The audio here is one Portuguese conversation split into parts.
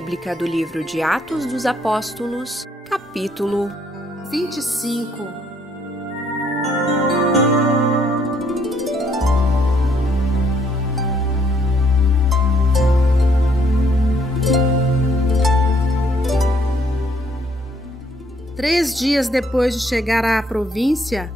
bíblica do livro de Atos dos Apóstolos, capítulo 25. Três dias depois de chegar à província,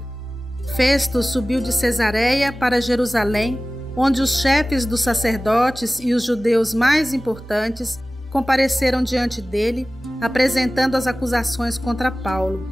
Festo subiu de Cesareia para Jerusalém, onde os chefes dos sacerdotes e os judeus mais importantes compareceram diante dele, apresentando as acusações contra Paulo.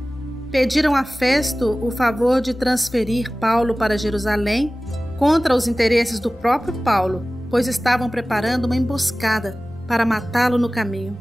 Pediram a Festo o favor de transferir Paulo para Jerusalém contra os interesses do próprio Paulo, pois estavam preparando uma emboscada para matá-lo no caminho.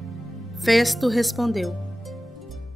Festo respondeu: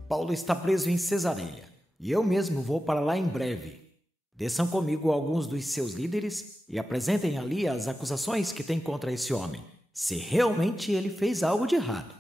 Paulo está preso em Cesareia e eu mesmo vou para lá em breve. Desçam comigo alguns dos seus líderes e apresentem ali as acusações que têm contra esse homem, se realmente ele fez algo de errado.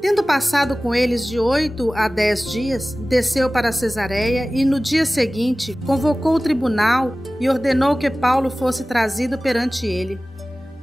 Tendo passado com eles de oito a dez dias, desceu para Cesareia e no dia seguinte convocou o tribunal e ordenou que Paulo fosse trazido perante ele.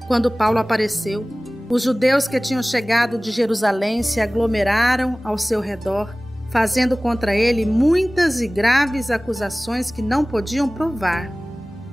Quando Paulo apareceu, os judeus que tinham chegado de Jerusalém se aglomeraram ao seu redor fazendo contra ele muitas e graves acusações que não podiam provar.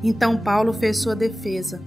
Então Paulo fez sua defesa.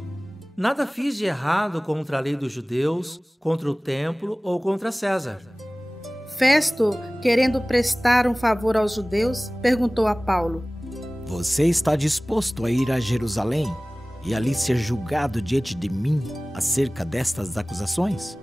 Nada fiz de errado contra a lei dos judeus, contra o templo ou contra César. Festo, querendo prestar um favor aos judeus, perguntou a Paulo: Você está disposto a ir a Jerusalém e ali ser julgado diante de mim acerca destas acusações?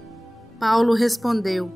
Paulo respondeu: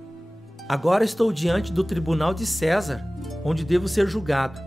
Agora estou diante do tribunal de César, onde devo ser julgado.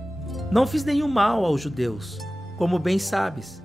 Não fiz nenhum mal aos judeus, como bem sabes.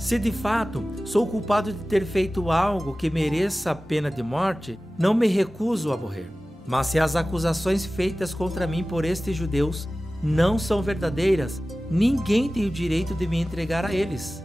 Se de fato sou culpado de ter feito algo que mereça a pena de morte, não me recuso a morrer. Mas se as acusações feitas contra mim por estes judeus não são verdadeiras, ninguém tem o direito de me entregar a eles.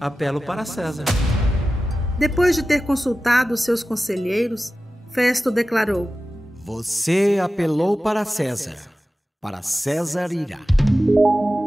Apelo para César. Depois de ter consultado seus conselheiros, Festo declarou: você apelou para César. Para César irá.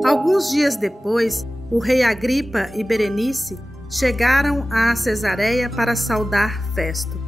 Alguns dias depois, o rei Agripa e Berenice chegaram a Cesareia para saudar Festo.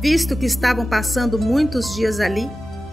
Visto que estavam passando muitos dias ali,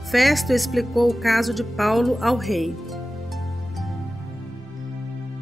Festo explicou o caso de Paulo ao rei.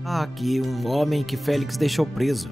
Há aqui um homem que Félix deixou preso.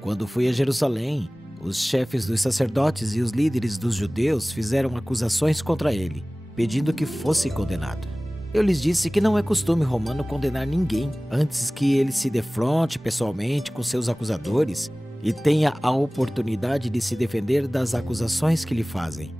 Quando fui a Jerusalém, os chefes dos sacerdotes e os líderes dos judeus fizeram acusações contra ele, pedindo que fosse condenado. Eu lhes disse que não é costume romano condenar ninguém antes que ele se defronte pessoalmente com seus acusadores e tenha a oportunidade de se defender das acusações que lhe fazem.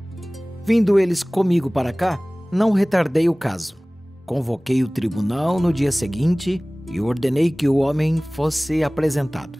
Vindo eles comigo para cá, não retardei o caso. Convoquei o tribunal no dia seguinte e ordenei que o homem fosse apresentado.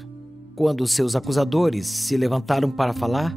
Quando seus acusadores se levantaram para falar,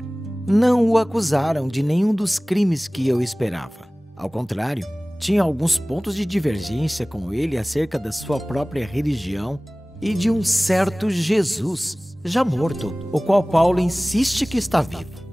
não o acusaram de nenhum dos crimes que eu esperava. Ao contrário, tinha alguns pontos de divergência com ele acerca da sua própria religião e de um certo Jesus, já morto, o qual Paulo insiste que está vivo.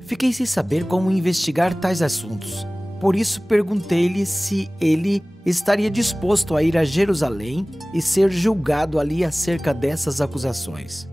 Fiquei sem saber como investigar tais assuntos. Por isso perguntei-lhe se ele estaria disposto a ir a Jerusalém e ser julgado ali acerca dessas acusações.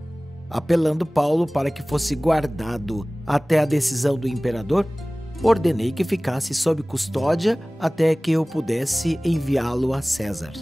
Apelando Paulo para que fosse guardado até a decisão do imperador, ordenei que ficasse sob custódia até que eu pudesse enviá-lo a César.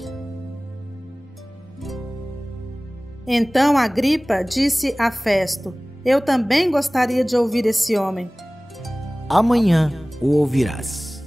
Então Agripa disse a Festo: Eu também gostaria de ouvir esse homem. Amanhã o ouvirás.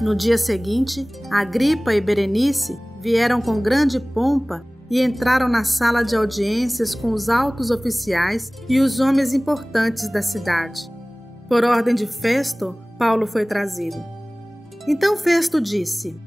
No dia seguinte, Agripa e Berenice vieram com grande pompa e entraram na sala de audiências com os altos oficiais e os homens importantes da cidade. Por ordem de Festo, Paulo foi trazido. Então Festo disse: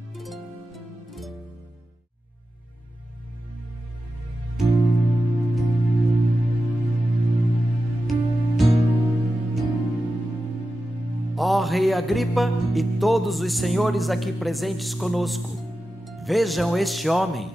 Rei Agripa e todos os senhores aqui presentes conosco. Vejam este homem.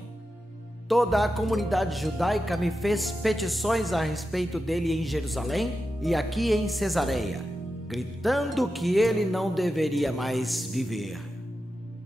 Toda a comunidade judaica me fez petições a respeito dele em Jerusalém e aqui em Cesareia, gritando que ele não deveria mais viver.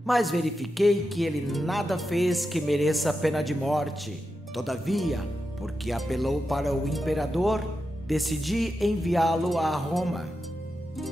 Mas verifiquei que ele nada fez que mereça pena de morte. Todavia, porque apelou para o imperador, decidi enviá-lo a Roma.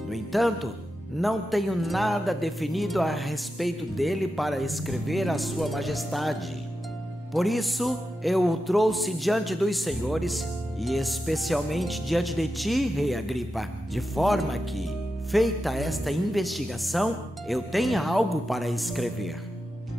No entanto, não tenho nada definido a respeito dele para escrever a Sua Majestade. Por isso, eu o trouxe diante dos senhores e especialmente diante de ti, Rei Agripa, de forma que, feita esta investigação, eu tenha algo para escrever.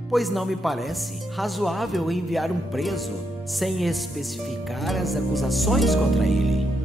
Pois não me parece razoável enviar um preso sem especificar as acusações contra ele.